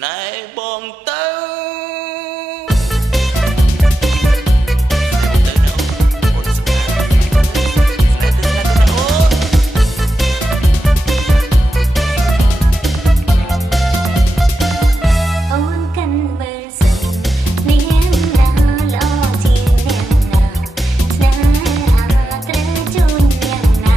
ស្នេហ៍បងទៅ